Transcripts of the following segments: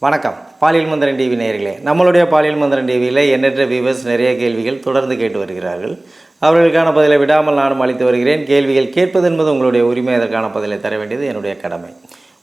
வணக்கம். பாலியல் மந்திரன் டிவி நேரிலே நம்மளுடைய பாலியல் மந்திரன் டிவியில் எண்ணற்ற வியூவர்ஸ் நிறைய கேள்விகள் தொடர்ந்து கேட்டு வருகிறார்கள். அவர்களுக்கான பதிலை விடாமல் நானும் அளித்து வருகிறேன். கேள்விகள் கேட்பது என்பது உங்களுடைய உரிமை அதற்கான பதிலை தர வேண்டியது என்னுடைய கடமை.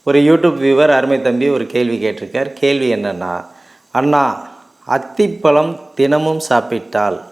ஒரு யூடியூப் வியூவர் அருமை தம்பி ஒரு கேள்வி கேட்டிருக்கார். கேள்வி என்னென்னா அண்ணா அத்திப்பழம் தினமும் சாப்பிட்டால்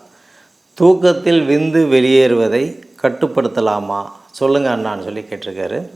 தூக்கத்தில் விந்து வெளியேறுவதை கட்டுப்படுத்தலாமா? சொல்லுங்கள் அண்ணான்னு சொல்லி கேட்டிருக்காரு.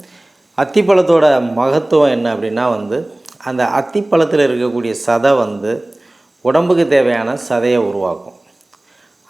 அத்திப்பழத்தோட மகத்துவம் என்ன அப்படின்னா வந்து அந்த அத்திப்பழத்தில் இருக்கக்கூடிய சதை வந்து உடம்புக்கு தேவையான சதையை உருவாக்கும்.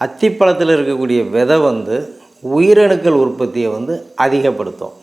அத்திப்பழத்தில் இருக்கக்கூடிய விதை வந்து உயிரணுக்கள் உற்பத்தியை வந்து அதிகப்படுத்தும்.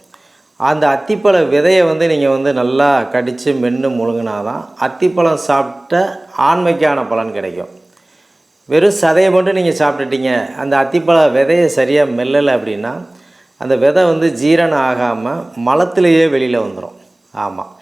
அந்த அத்திப்பழ விதையை வந்து நீங்கள் வந்து நல்லா கடித்து மென்று முழுங்கினா தான் அத்திப்பழம் சாப்பிட்ட ஆண்மைக்கான பலன் கிடைக்கும். வெறும் சதையை மட்டும் நீங்கள் சாப்பிட்டுட்டீங்க. அந்த அத்திப்பழ விதையை சரியாக மெல்லலை அப்படின்னா அந்த விதை வந்து ஜீரணம் ஆகாமல் மலத்திலேயே வெளியில் வந்துடும் ஆமாம்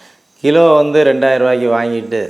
கிலோ வந்து ரெண்டாயிரரூபாய்க்கு வாங்கிட்டு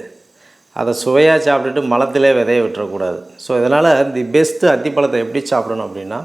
அதை சுவையாக சாப்பிட்டுட்டு மலத்திலே விதைய விட்டுறக்கூடாது. ஸோ இதனால் தி பெஸ்ட்டு அத்திப்பழத்தை எப்படி சாப்பிடணும் அப்படின்னா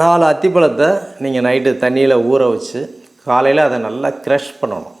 நாலு அத்திப்பழத்தை நீங்கள் நைட்டு தண்ணியில் ஊற வச்சு காலையில் அதை நல்லா க்ரஷ் பண்ணணும்.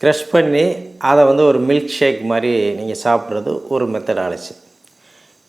க்ரஷ் பண்ணி அதை வந்து ஒரு மில்க் ஷேக் மாதிரி நீங்கள் சாப்பிட்றது ஒரு மெத்தட் ஆலிச்சு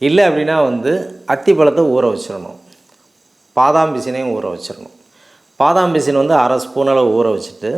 இல்லை அப்படின்னா வந்து அத்திப்பழத்தை ஊற வச்சிடணும். பாதாம் பிசினையும் ஊற வச்சிடணும். பாதாம் பிசின் வந்து அரை ஸ்பூன் அளவு ஊற வச்சுட்டு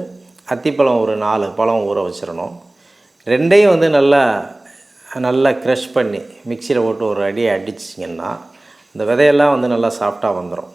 அத்திப்பழம் ஒரு நாலு பழம் ஊற வச்சிடணும். ரெண்டையும் வந்து நல்லா நல்லா க்ரஷ் பண்ணி மிக்சியில் போட்டு ஒரு அடியை அடிச்சிங்கன்னா இந்த விதையெல்லாம் வந்து நல்லா சாஃப்டாக வந்துடும்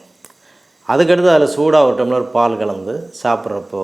அதுக்கடுத்து அதில் சூடாக ஒரு டம்ளர் பால் கலந்து சாப்பிட்றப்போ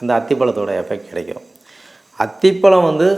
அந்த அத்திப்பழத்தோட எஃபெக்ட் கிடைக்கும். அத்திப்பழம் வந்து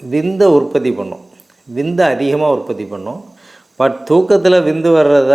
விந்தை உற்பத்தி பண்ணும். விந்தை அதிகமாக உற்பத்தி பண்ணும். பட் தூக்கத்தில் விந்து வர்றத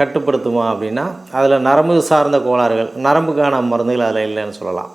கட்டுப்படுத்துமா அப்படின்னா அதில் நரம்பு சார்ந்த கோளாறுகள் நரம்புக்கான மருந்துகள் அதில் இல்லைன்னு சொல்லலாம்.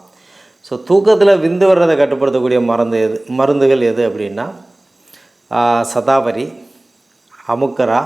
ஸோ தூக்கத்தில் விந்து வர்றதை கட்டுப்படுத்தக்கூடிய மருந்து எது மருந்துகள் எது அப்படின்னா சதாபரி அமுக்கரா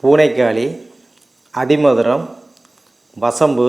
பூனைக்காளி அதிமதுரம் வசம்பு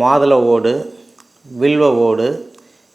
மாதுளை ஓடு வில்வ ஓடு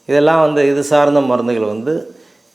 இதெல்லாம் வந்து இது சார்ந்த மருந்துகள் வந்து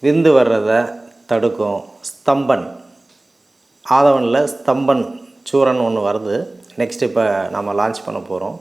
விந்து வர்றதை தடுக்கும். ஸ்தம்பன். ஆதவனில் ஸ்தம்பன் சூரன் ஒன்று வருது. நெக்ஸ்ட் இப்போ நம்ம லான்ச் பண்ண போகிறோம்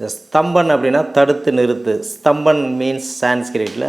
இந்த ஸ்தம்பன் அப்படின்னா தடுத்து நிறுத்து. ஸ்தம்பன் மீன்ஸ் சான்ஸ்கிரிட்டில்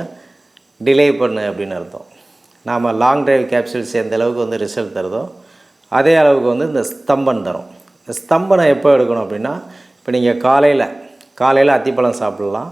டிலே பண்ணு அப்படின்னு அர்த்தம். நாம் லாங் டிரைவ் கேப்சூல்ஸ் எந்த அளவுக்கு வந்து ரிசல்ட் தருதோ அதே அளவுக்கு வந்து இந்த ஸ்தம்பன் தரும். இந்த ஸ்தம்பனை எப்போ எடுக்கணும் அப்படின்னா இப்போ நீங்கள் காலையில் காலையில் அத்திப்பழம் சாப்பிட்லாம்.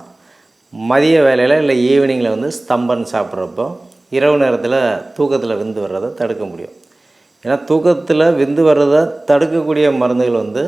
மதிய வேலையில் இல்லை ஈவினிங்கில் வந்து ஸ்தம்பன் சாப்பிட்றப்போ இரவு நேரத்தில் தூக்கத்தில் விந்து வர்றதை தடுக்க முடியும். ஏன்னா தூக்கத்தில் விந்து வர்றதை தடுக்கக்கூடிய மருந்துகள் வந்து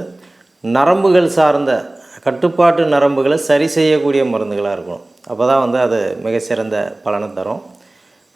நரம்புகள் சார்ந்த கட்டுப்பாட்டு நரம்புகளை சரி செய்யக்கூடிய மருந்துகளாக இருக்கணும். அப்போ தான் வந்து அது மிகச்சிறந்த பலனை தரும்.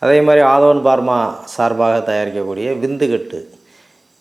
அதே மாதிரி ஆதவன் பார்மா சார்பாக தயாரிக்கக்கூடிய விந்துகட்டு.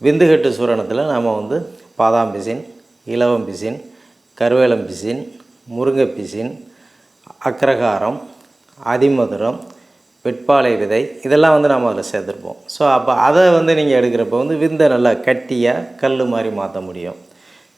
விந்துகட்டு சூரணத்தில் நாம் வந்து பாதாம் பிசின் இலவம் பிசின் கருவேலம் பிசின் முருங்கை பிசின் அக்ரகாரம் அதிமதுரம் வெட்பாலை விதை இதெல்லாம் வந்து நாம் அதில் சேர்த்துருப்போம். ஸோ அப்போ அதை வந்து நீங்கள் எடுக்கிறப்போ வந்து விந்தை நல்லா கட்டியாக கல் மாதிரி மாற்ற முடியும்.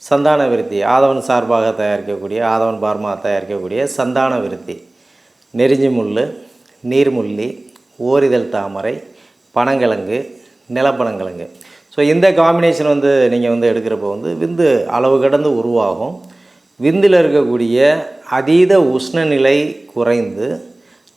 சந்தான விருத்தி ஆதவன் சார்பாக தயாரிக்கக்கூடிய ஆதவன் பார்மா தயாரிக்கக்கூடிய சந்தான விருத்தி. நெறிஞ்சி முள் நீர்முள்ளி ஓரிதழ் தாமரை பனங்கிழங்கு நிலப்பனங்கிழங்கு. ஸோ இந்த காம்பினேஷன் வந்து நீங்கள் வந்து எடுக்கிறப்போ வந்து விந்து அளவு கடந்து உருவாகும். விந்தில் இருக்கக்கூடிய அதீத உஷ்ணநிலை குறைந்து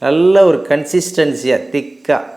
நல்ல ஒரு கன்சிஸ்டன்சியாக திக்காக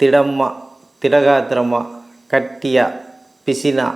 திடமாக திடகாத்திரமாக கட்டியாக பிசினா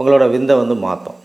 உங்களோட விந்தை வந்து மாற்றும்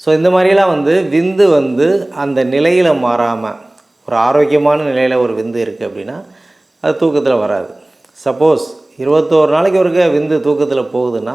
ஸோ இந்த மாதிரிலாம் வந்து விந்து வந்து அந்த நிலையில் மாறாமல் ஒரு ஆரோக்கியமான நிலையில் ஒரு விந்து இருக்குது அப்படின்னா அது தூக்கத்தில் வராது. சப்போஸ் இருபத்தோரு நாளைக்கு ஒருக்க விந்து தூக்கத்தில் போகுதுன்னா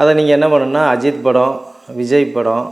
அதை நீங்கள் என்ன பண்ணுன்னா அஜித் படம் விஜய் படம்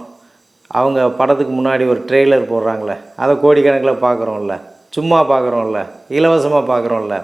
அவங்க படத்துக்கு முன்னாடி ஒரு ட்ரெய்லர் போடுறாங்களே அதை கோடிக்கணக்கில் பார்க்குறோம்ல சும்மா பார்க்குறோம்ல இலவசமாக பார்க்குறோம்ல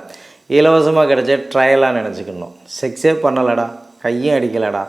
இலவசமாக கிடச்ச ட்ரையலாக நினச்சிக்கணும். செக்ஸே பண்ணலடா கையும் அடிக்கலடா.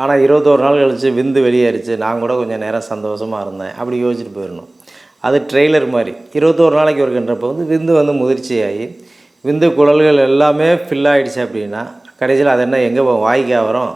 ஆனால் இருபத்தோரு நாள் கழித்து விந்து வெளியேறிச்சு. நான் கூட கொஞ்சம் நேரம் சந்தோஷமாக இருந்தேன். அப்படி யோசிச்சுட்டு போயிடணும் அது ட்ரெய்லர் மாதிரி. இருபத்தோரு நாளைக்கு ஒருக்கின்றப்போ வந்து விந்து வந்து முதிர்ச்சியாகி விந்து குழல்கள் எல்லாமே ஃபில் ஆகிடுச்சு அப்படின்னா கடைசியில் அது என்ன எங்கே போகும் வரும்?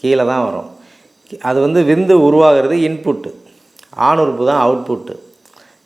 கீழே தான் வரும். அது வந்து விந்து உருவாகிறது இன்புட்டு ஆண் உறுப்பு தான் அவுட்புட்டு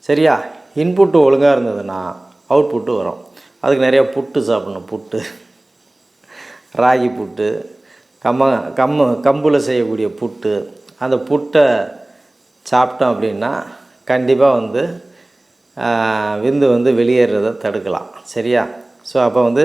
சரியா? இன்புட்டு ஒழுங்காக இருந்ததுன்னா அவுட்புட்டு வரும். அதுக்கு நிறையா புட்டு சாப்பிடணும். புட்டு. ராகி புட்டு. கம்ம கம்மு கம்பில் செய்யக்கூடிய புட்டு. அந்த புட்டை சாப்பிட்டோம் அப்படின்னா கண்டிப்பாக வந்து விந்து வந்து வெளியேறதை தடுக்கலாம். சரியா? ஸோ அப்போ வந்து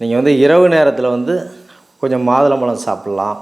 நீங்கள் வந்து இரவு நேரத்தில் வந்து கொஞ்சம் மாதுளம்பழம் சாப்பிட்லாம்.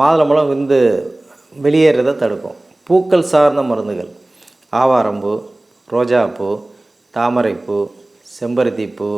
மாதுளம்பழம் விந்து வெளியேறதை தடுக்கும். பூக்கள் சார்ந்த மருந்துகள். ஆவாரம்பூ ரோஜாப்பூ தாமரைப்பூ செம்பருத்திப்பூ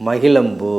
மகிழம்பூ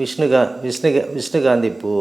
விஷ்ணுகா விஷ்ணுக விஷ்ணுகாந்தி பூ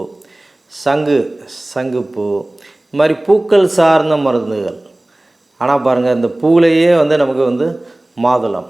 சங்கு சங்குப்பூ இது மாதிரி பூக்கள் சார்ந்த மருந்துகள். ஆனால் பாருங்கள் இந்த பூவிலேயே வந்து நமக்கு வந்து மாதுளம்.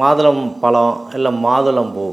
மாதுளம் பழம் இல்லை மாதுளம் பூ.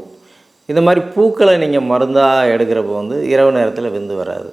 இந்த மாதிரி பூக்களை நீங்கள் மருந்தாக எடுக்கிறப்போ வந்து இரவு நேரத்தில் விந்து வராது.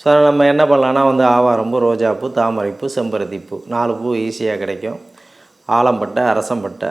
ஸோ நம்ம என்ன பண்ணலான்னா வந்து ஆவாரம்பூ ரோஜாப்பூ தாமரைப்பூ செம்பருத்தி பூ நாலு பூ ஈஸியாக கிடைக்கும். ஆலம்பட்டை அரசம்பட்டை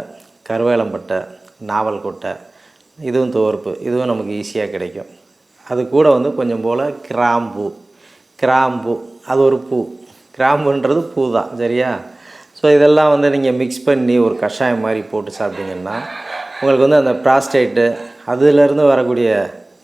கருவேலம்பட்டை நாவல் கொட்டை இதுவும் துவர்ப்பு இதுவும் நமக்கு ஈஸியாக கிடைக்கும். அது கூட வந்து கொஞ்சம் போல் கிராம்பூ. கிராம்பு அது ஒரு பூ. கிராம்புன்றது பூ தான் சரியா? ஸோ இதெல்லாம் வந்து நீங்கள் மிக்ஸ் பண்ணி ஒரு கஷாயம் மாதிரி போட்டு சாப்பிட்டீங்கன்னா உங்களுக்கு வந்து அந்த ப்ராஸ்டேட்டு அதுலேருந்து வரக்கூடிய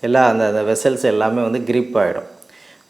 எல்லா அந்த அந்த வெசல்ஸ் எல்லாமே வந்து கிரிப் ஆகிடும்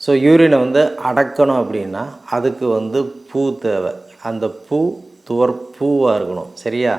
ஸோ யூரினை வந்து அடக்கணும் அப்படின்னா அதுக்கு வந்து பூ தேவை. அந்த பூ துவர் பூவாக இருக்கணும் சரியா?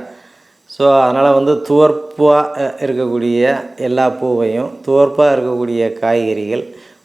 ஸோ அதனால் வந்து துவர்ப்பாக இருக்கக்கூடிய எல்லா பூவையும் துவர்ப்பாக இருக்கக்கூடிய காய்கறிகள்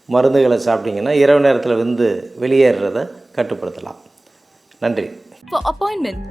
மருந்துகளை சாப்பிட்டிங்கன்னா இரவு நேரத்தில் வந்து வெளியேறதை கட்டுப்படுத்தலாம் நன்றி For appointment,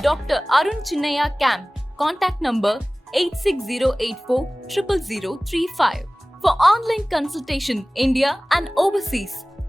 Dr. Arun Chinnaya Camp. Contact number 86084 00035. For online consultation, India and overseas,